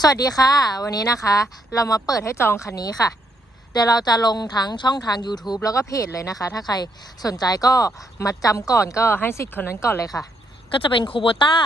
สวัสดีค่ะ วันนี้นะคะ เรามาเปิดให้จองคันนี้ค่ะ เดี๋ยวเราจะลงทั้งช่องทาง YouTube แล้วก็เพจเลยนะคะ ถ้าใครสนใจก็มาจำก่อนก็ให้สิทธิ์คนนั้นก่อนเลยค่ะ ก็จะเป็นคูโบต้า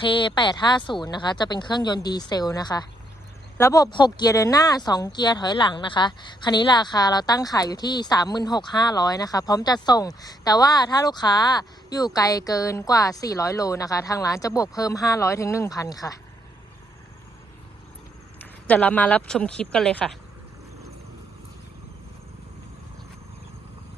K850 นะคะ จะเป็นเครื่องยนต์ดีเซลนะคะ ระบบ 6 เกียร์เดินหน้า 2 เกียร์ถอยหลังนะคะ คันนี้ราคาเราตั้งขายอยู่ที่ 36,500นะคะ พร้อมจัดส่ง แต่ว่าถ้าลูกค้าอยู่ไกลเกินกว่า 400 โลนะคะ ทางร้านจะบวกเพิ่ม 500ถึง1,000 ค่ะ เดี๋ยวเรามารับชมคลิปกันเลยค่ะ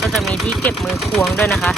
ก็จะมีที่เก็บมือควงด้วยนะคะ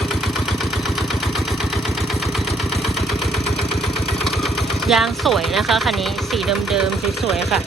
ยางสวยนะคะคันนี้สีเดิมๆสวยๆค่ะ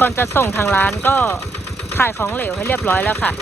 ก่อนจะส่งทางร้านก็ถ่ายของเหลวให้เรียบร้อยแล้วค่ะ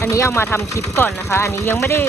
อันนี้เอามาทำคลิปก่อนนะคะ อันนี้ยังไม่ได้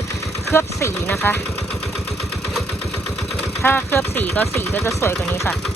เคลือบสีนะคะ ถ้าเคลือบสีก็สีก็จะสวยกว่านี้ค่ะ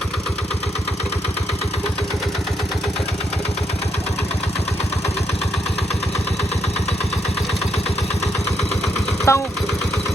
ต้อง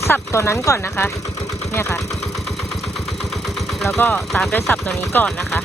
สับตัวนั้นก่อนนะคะ เนี่ยค่ะ แล้วก็ตามด้วยสับตัวนี้ก่อนนะคะ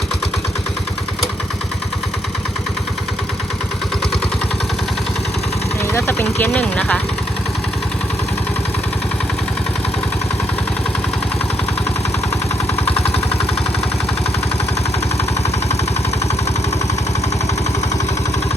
อันนี้ก็จะเป็นเกียร์หนึ่งนะคะ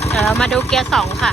เดี๋ยวเรามาดูเกียร์สองค่ะ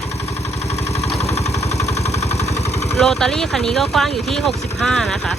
โรตารี่คันนี้ก็กว้างอยู่ที่ 65 นะคะ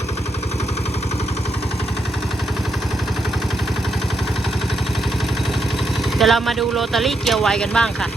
เดี๋ยวเรามาดูโรตารี่เกียร์ไวกันบ้างค่ะ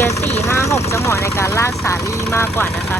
กียร์สี่ห้าหกจะเหมาะในการลากสาลี่มากกว่านะคะ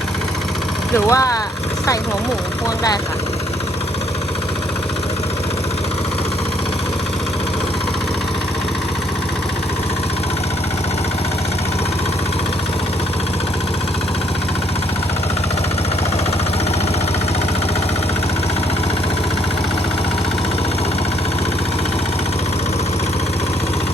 หรือว่าใส่หัวหมูพ่วงได้ค่ะ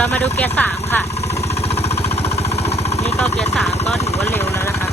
เรามาดูเกียร์สามค่ะ นี่ก็เกียร์สามก็ถือว่าเร็วแล้วนะคะ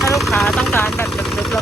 ถ้าลูกค้าต้องการแบบลึกๆแ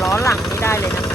ล้อหลังไม่ได้เลยนะ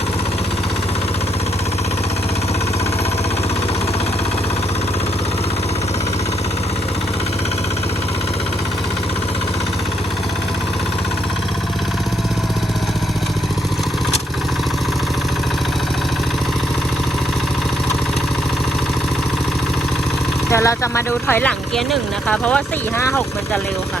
ดี๋ยวเราจะมาดูถอยหลังเกียร์หนึ่งนะคะ เพราะว่าสี่ห้าหกมันจะเร็วค่ะ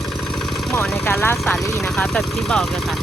เหมาะในการลากสาลี่นะคะ แบบที่บอกเลยค่ะ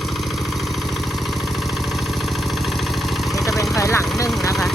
นี่จะเป็นถอยหลังหนึ่งนะคะ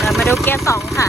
เรามาดูเกียร์สองค่ะ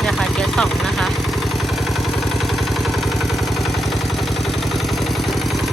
เนี่ยค่ะเกียร์สองนะคะ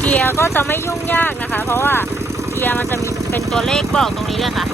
เกียร์ก็จะไม่ยุ่งยากนะคะ เพราะว่าเกียร์มันจะมีเป็นตัวเลขบอกตรงนี้เลยค่ะ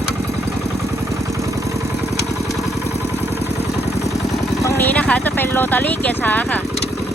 ตรงนี้นะคะจะเป็นโรตารี่เกียร์ช้าค่ะ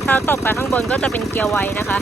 ถ้าตกไปข้างบนก็จะเป็นเกียร์ไวนะคะ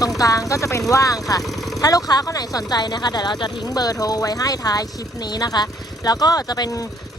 ตรงกลางก็จะเป็นว่างค่ะ ถ้าลูกค้าคนไหนสนใจนะคะเดี๋ยวเราจะทิ้งเบอร์โทรไว้ให้ท้ายคลิปนี้นะคะ แล้วก็จะเป็น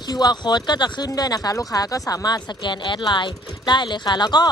QR code ก็จะขึ้นด้วยนะคะ ลูกค้าก็สามารถสแกนแอดไลน์ได้เลยค่ะ แล้วก็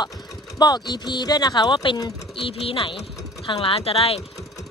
บอก EP ด้วยนะคะว่าเป็น EP ไหน ทางร้านจะได้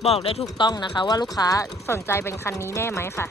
บอกได้ถูกต้องนะคะ ว่าลูกค้าสนใจเป็นคันนี้แน่ไหมค่ะ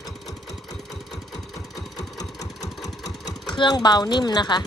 เครื่องเบานิ่มนะคะ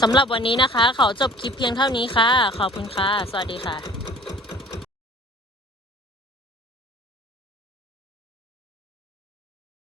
สำหรับวันนี้นะคะ ขอจบคลิปเพียงเท่านี้ค่ะ ขอบคุณค่ะ สวัสดีค่ะ